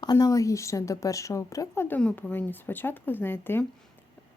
Аналогічно до першого прикладу, ми повинні спочатку знайти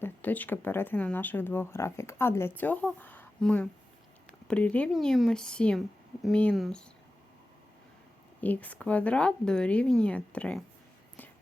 е, точки перетину наших двох графік. А для цього ми прирівнюємо 7 мінус х квадрат дорівнює 3.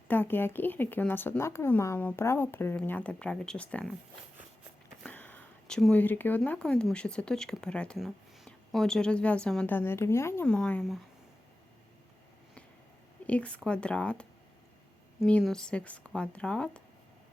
Так як y у нас однакові, маємо право прирівняти праві частини. Чому y однакові? Тому що це точки перетину. Отже, розв'язуємо дане рівняння, маємо х квадрат мінус х квадрат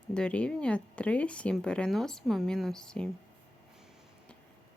дорівнює 3, 7 переносимо мінус 7.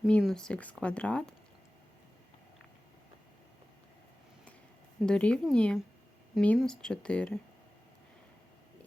Мінус х квадрат дорівнює мінус 4.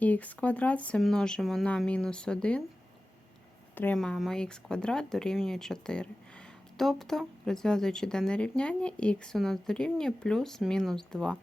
х квадрат це множимо на мінус 1, отримаємо х квадрат дорівнює 4. Тобто, розв'язуючи дане рівняння, х у нас дорівнює плюс-мінус 2.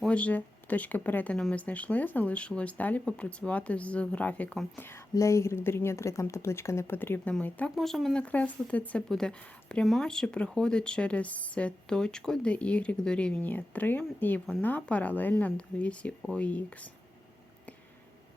Отже, точки перетину ми знайшли, залишилось далі попрацювати з графіком. Для y дорівнює 3 там табличка не потрібна, ми і так можемо накреслити. Це буде пряма, що приходить через точку, де y дорівнює 3, і вона паралельна до вісі ОХ.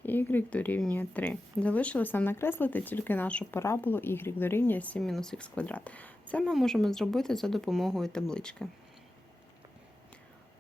y дорівнює 3. Залишилося накреслити тільки нашу параболу y дорівнює 7 мінус х квадрат. Це ми можемо зробити за допомогою таблички.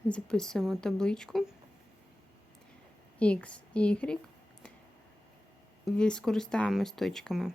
Записуємо табличку x, y. Скористаємось точками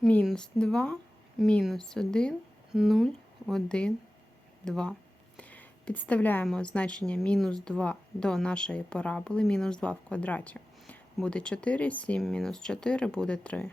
мінус 2, мінус 1, 0, 1, 2. Підставляємо значення мінус 2 до нашої параболи. Мінус 2 в квадраті буде 4, 7 мінус 4 буде 3.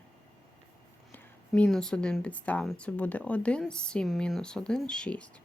Мінус 1 підставимо, це буде 1, 7 мінус 1, 6.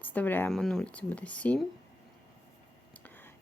Підставляємо 0, це буде 7.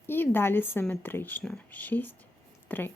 І далі симетрично 6, 3.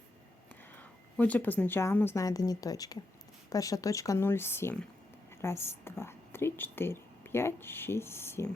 Отже, позначаємо знайдені точки. Перша точка 0,7. Раз, два, три, 4, 5, 6, 7.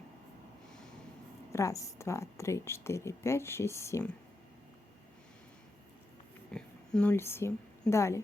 Раз, два, три, 4, 5, 6, 7. 0,7. Далі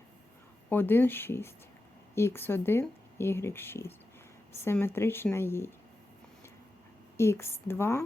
1, 6. Х1, Y6. Симетрична їй. Х2,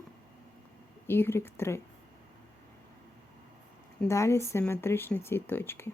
Y3. Далі симетричні ці точки.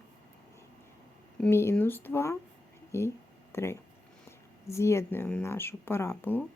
Мінус 2 і 3. З'єднуємо нашу параболу.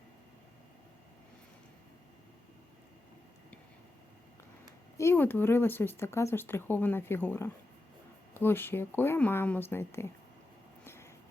І утворилася ось така заштрихована фігура, площу якої маємо знайти.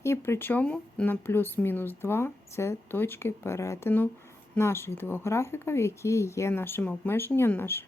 І причому на плюс-мінус 2 це точки перетину наших двох графіків, які є нашим обмеженням наш,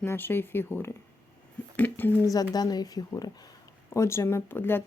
нашої фігури. за даної фігури. Отже, ми для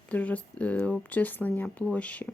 е, обчислення площі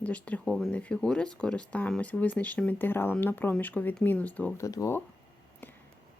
заштрихованої фігури скористаємось визначеним інтегралом на проміжку від мінус 2 до 2,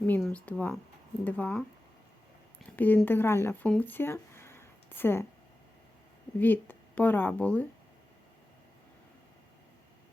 мінус 2, 2. Підінтегральна функція це від параболи,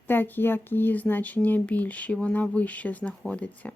так як її значення більші, вона вище знаходиться.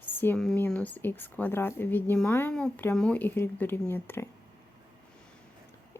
7 мінус х квадрат віднімаємо пряму y дорівнює 3.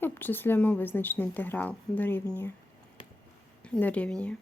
І обчислюємо визначений інтеграл дорівнює. дорівнює.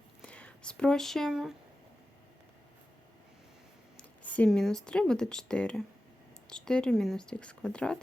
Спрощуємо. 7 мінус 3 буде 4. 4 мінус х квадрат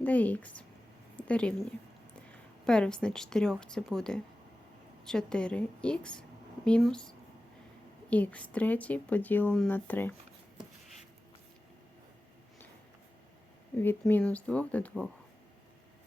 dx дорівнює. Первісна 4 це буде 4х мінус х третій поділено на 3. Від мінус 2 до 2.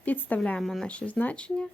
Підставляємо наші значення.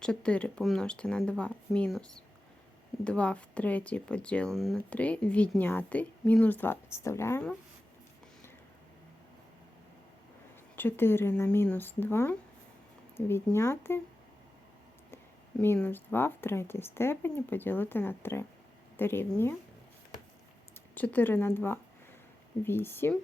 4 помножити на 2 мінус 2 в третій поділено на 3. Відняти. Мінус 2 підставляємо. 4 на мінус 2. Відняти мінус 2 в третій степені поділити на 3. Дорівнює 4 на 2 8,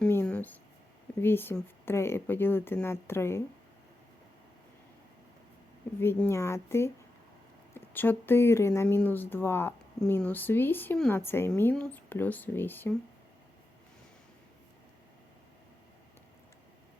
мінус 8 в 3 поділити на 3, відняти 4 на мінус 2 мінус 8, на цей мінус плюс 8.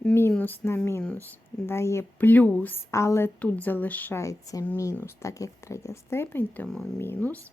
Мінус на мінус дає плюс, але тут залишається мінус, так як третя степень, тому мінус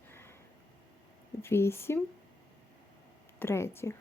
8 третіх.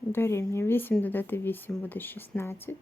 Дорівнює 8 додати 8 буде 16.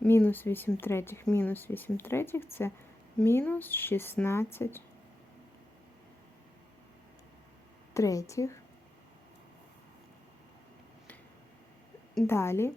Мінус 8 третіх, мінус 8 третіх це мінус 16 третіх. Далі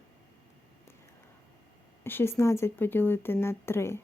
16 поділити на 3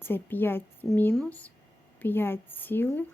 це 5 мінус 5 цілих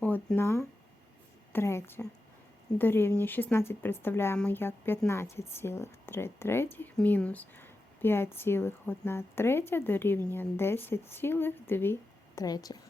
1 третя. Дорівнює 16 представляємо як 15,3 третіх мінус 5,1 третя дорівнює 10,2 третіх.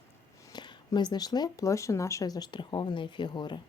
Ми знайшли площу нашої заштрихованої фігури.